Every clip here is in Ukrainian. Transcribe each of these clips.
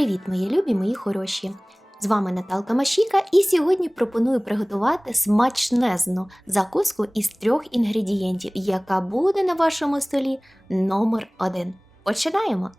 Привіт, мої любі, мої хороші! З вами Наталка Машіка, і сьогодні пропоную приготувати смачнезну закуску із трьох інгредієнтів, яка буде на вашому столі номер один. Починаємо!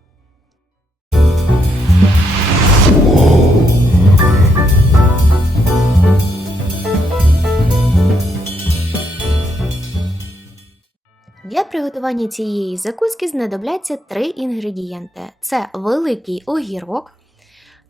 Для приготування цієї закуски знадобляться три інгредієнти: це великий огірок,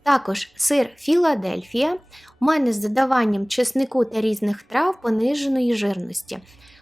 також сир Філадельфія, у мене з додаванням чеснику та різних трав пониженої жирності.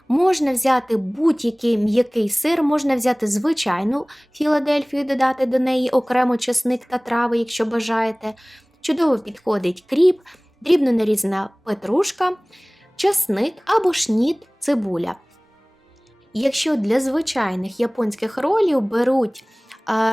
Можна взяти будь-який м'який сир, можна взяти звичайну Філадельфію, додати до неї окремо чесник та трави, якщо бажаєте. Чудово підходить кріп, дрібно нарізана петрушка, чесник або шніт цибуля. Якщо для звичайних японських ролів беруть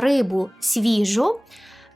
рибу свіжу,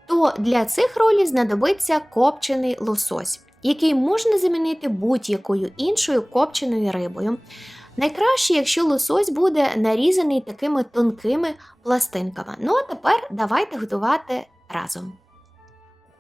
то для цих ролів знадобиться копчений лосось, який можна замінити будь-якою іншою копченою рибою. Найкраще, якщо лосось буде нарізаний такими тонкими пластинками. Ну а тепер давайте готувати разом.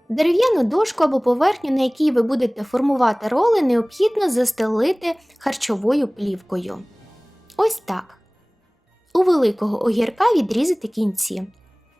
Дерев'яну дошку або поверхню, на якій ви будете формувати роли, необхідно застелити харчовою плівкою. Ось так. У великого огірка відрізати кінці.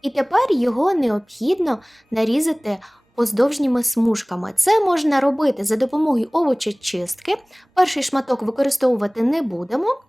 І тепер його необхідно нарізати поздовжніми смужками. Це можна робити за допомогою овочечистки. Перший шматок використовувати не будемо.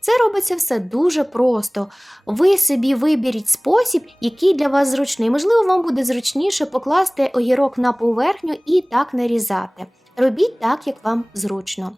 Це робиться все дуже просто. Ви собі виберіть спосіб, який для вас зручний. Можливо, вам буде зручніше покласти огірок на поверхню і так нарізати. Робіть так, як вам зручно.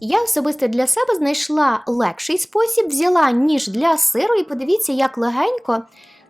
Я особисто для себе знайшла легший спосіб, взяла ніж для сиру і подивіться, як легенько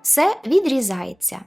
все відрізається.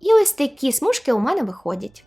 І ось такі смужки у мене виходять.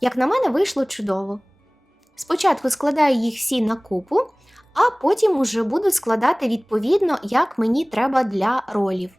Як на мене, вийшло чудово. Спочатку складаю їх всі на купу, а потім уже буду складати відповідно, як мені треба для ролів.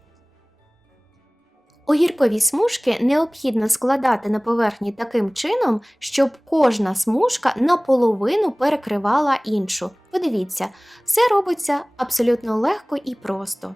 Огіркові смужки необхідно складати на поверхні таким чином, щоб кожна смужка наполовину перекривала іншу. Подивіться, все робиться абсолютно легко і просто.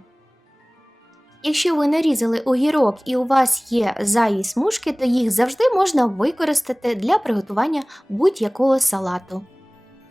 Якщо ви нарізали огірок і у вас є зайві смужки, то їх завжди можна використати для приготування будь-якого салату.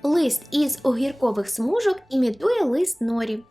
Лист із огіркових смужок імітує лист норі.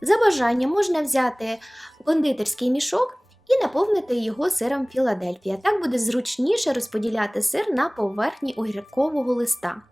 За бажанням можна взяти кондитерський мішок і наповнити його сиром Філадельфія. Так буде зручніше розподіляти сир на поверхні огіркового листа.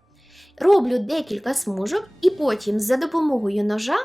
Роблю декілька смужок і потім за допомогою ножа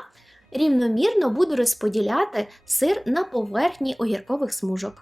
рівномірно буду розподіляти сир на поверхні огіркових смужок.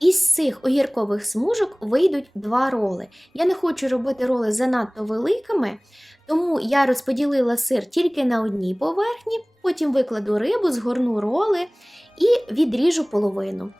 Із цих огіркових смужок вийдуть два роли. Я не хочу робити роли занадто великими, тому я розподілила сир тільки на одній поверхні, потім викладу рибу, згорну роли і відріжу половину.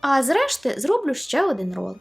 А зрешти зроблю ще один рол.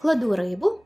Кладу рибу.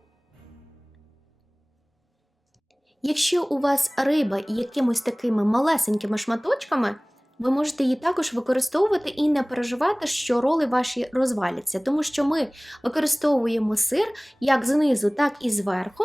Якщо у вас риба якимось такими малесенькими шматочками, ви можете її також використовувати і не переживати, що роли ваші розваляться, тому що ми використовуємо сир як знизу, так і зверху,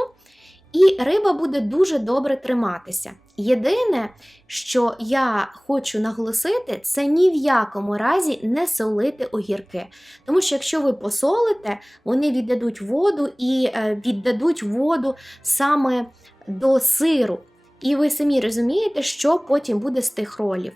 і риба буде дуже добре триматися. Єдине, що я хочу наголосити, це ні в якому разі не солити огірки. Тому що якщо ви посолите, вони віддадуть воду і е, віддадуть воду саме до сиру. І ви самі розумієте, що потім буде з тих ролів.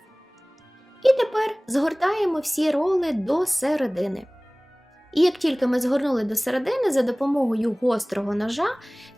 І тепер згортаємо всі роли до середини. І як тільки ми згорнули до середини, за допомогою гострого ножа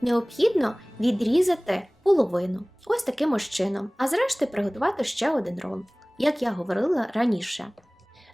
необхідно відрізати половину. Ось таким ось чином, а зрешти приготувати ще один рол, як я говорила раніше.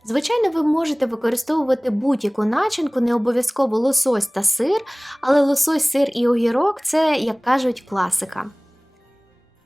Звичайно, ви можете використовувати будь-яку начинку, не обов'язково лосось та сир, але лосось, сир і огірок це, як кажуть, класика.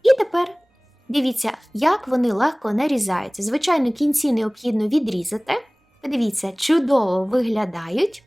І тепер дивіться, як вони легко нарізаються. Звичайно, кінці необхідно відрізати. Подивіться, чудово виглядають.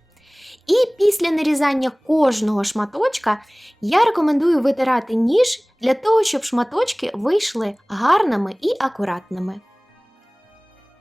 І після нарізання кожного шматочка я рекомендую витирати ніж для того, щоб шматочки вийшли гарними і акуратними.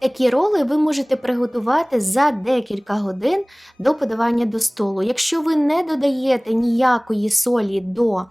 Такі роли ви можете приготувати за декілька годин до подавання до столу. Якщо ви не додаєте ніякої солі до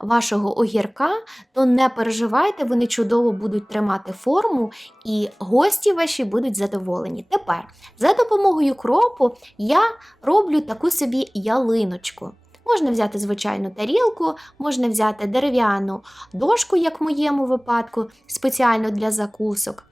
вашого огірка, то не переживайте, вони чудово будуть тримати форму і гості ваші будуть задоволені. Тепер, за допомогою кропу, я роблю таку собі ялиночку. Можна взяти звичайну тарілку, можна взяти дерев'яну дошку, як в моєму випадку, спеціально для закусок.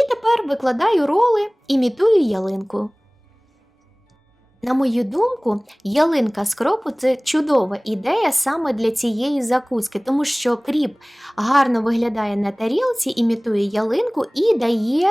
І тепер викладаю роли, імітую ялинку. На мою думку, ялинка з кропу це чудова ідея саме для цієї закуски, тому що кріп гарно виглядає на тарілці, імітує ялинку і дає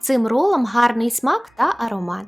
цим ролам гарний смак та аромат.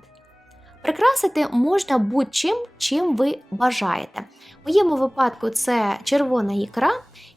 Прикрасити можна будь-чим, чим ви бажаєте. В моєму випадку це червона ікра,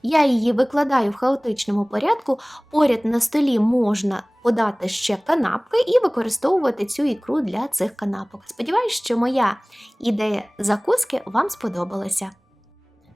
я її викладаю в хаотичному порядку. Поряд на столі можна подати ще канапки і використовувати цю ікру для цих канапок. Сподіваюсь, що моя ідея закуски вам сподобалася.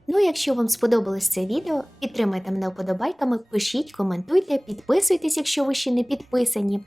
Ну, якщо вам сподобалось це відео, підтримайте мене вподобайками, пишіть, коментуйте, підписуйтесь, якщо ви ще не підписані.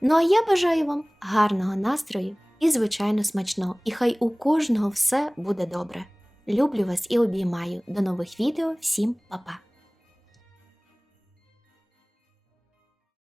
Ну а я бажаю вам гарного настрою і, звичайно, смачно. І хай у кожного все буде добре. Люблю вас і обіймаю. До нових відео. Всім па-па!